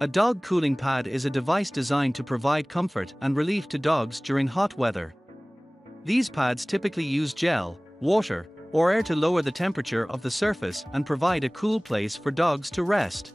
A dog cooling pad is a device designed to provide comfort and relief to dogs during hot weather. These pads typically use gel, water, or air to lower the temperature of the surface and provide a cool place for dogs to rest.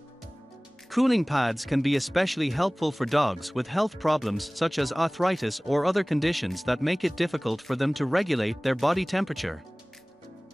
Cooling pads can be especially helpful for dogs with health problems such as arthritis or other conditions that make it difficult for them to regulate their body temperature.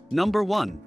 Number 1.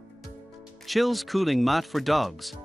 Chillz Cooling Mat for Dogs.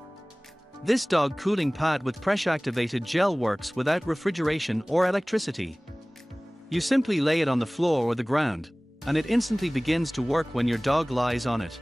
This dog cooling pad with pressure activated gel works without refrigeration or electricity. You simply lay it on the floor or the ground, and it instantly begins to work when your dog lies on it.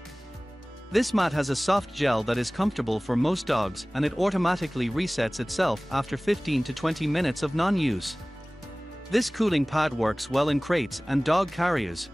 This mat has a soft gel that is comfortable for most dogs and it automatically resets itself after 15 to 20 minutes of non-use. This cooling pad works well in crates and dog carriers.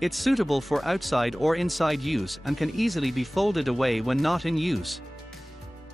It's suitable for outside or inside use and can easily be folded away when not in use.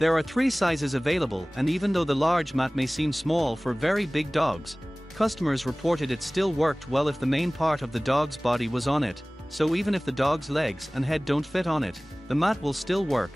There are three sizes available and even though the large mat may seem small for very big dogs, customers reported it still worked well if the main part of the dog's body was on it, so even if the dog's legs and head don't fit on it, the mat will still work.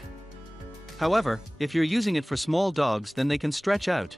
However, if you're using it for small dogs then they can stretch out.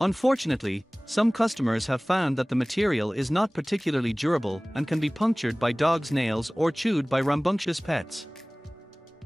Unfortunately, some customers have found that the material is not particularly durable and can be punctured by dogs' nails or chewed by rambunctious pets.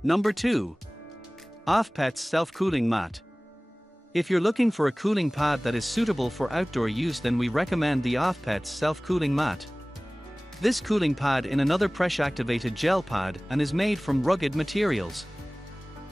Number 2. Arf Pets Self-Cooling Mat. If you're looking for a cooling pad that is suitable for outdoor use then we recommend the Arf Pets Self-Cooling Mat. This cooling pad in another pressure-activated gel pad and is made from rugged materials.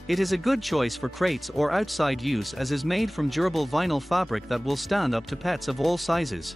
It is a good choice for crates or outside use as is made from durable vinyl fabric that will stand up to pets of all sizes.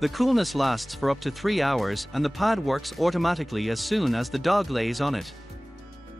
The coolness lasts for up to 3 hours and the pad works automatically as soon as the dog lays on it.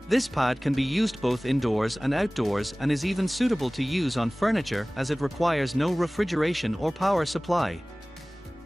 This pad can be used both indoors and outdoors and is even suitable to use on furniture as it requires no refrigeration or power supply.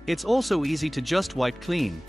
It's also easy to just wipe clean.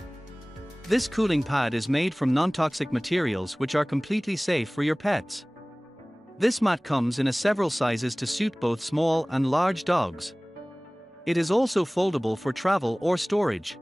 This cooling pad is made from non-toxic materials which are completely safe for your pets. This mat comes in a several sizes to suit both small and large dogs. It is also foldable for travel or storage.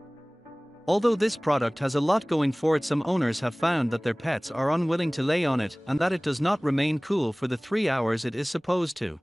Although this product has a lot going for it some owners have found that their pets are unwilling to lay on it and that it does not remain cool for the 3 hours it is supposed to.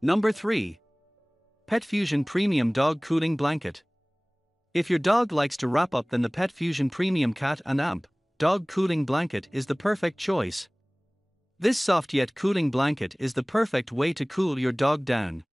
Number 3. PetFusion Premium Dog Cooling Blanket. If your dog likes to wrap up then the PetFusion Premium Cat and Amp Dog Cooling Blanket is the perfect choice. This soft yet cooling blanket is the perfect way to cool your dog down.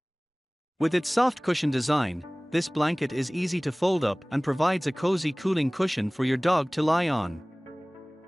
With its soft cushion design, this blanket is easy to fold up and provides a cozy cooling cushion for your dog to lie on.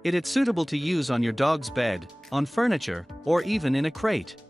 It is suitable to use on your dog's bed, on furniture, or even in a crate.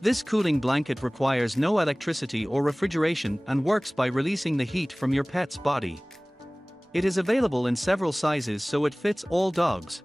This cooling blanket requires no electricity or refrigeration and works by releasing the heat from your pet's body. It is available in several sizes so it fits all dogs.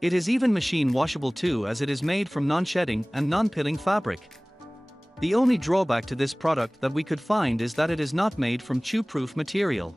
It is even machine washable too as it is made from non-shedding and non-pilling fabric. The only drawback to this product that we could find is that it is not made from chew-proof material.